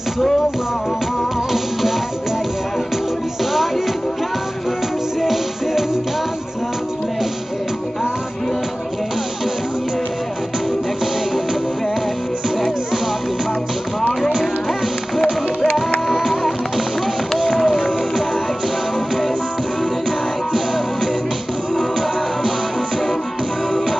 so long.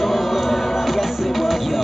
I'm guessing what yo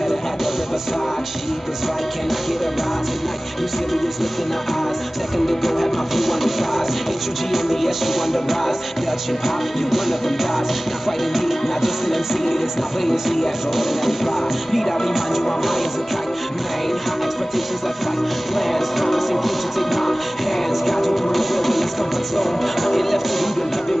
Met her at the riverside She was right, can I get a ride tonight? You serious, look in her eyes. Second ago, had my view on the prize Ain't you G-M-E-S, you on the rise. Dutch and pop, you one of them guys. Not fighting deep, not just an MC It's not waiting to see after ordinary fly Need I remind you, I'm high as a kite. Man, high expectations like fight Plans, promising future, take my hands? God, you bring me. let's come but slow Nothing left to do, the loving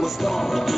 was gone.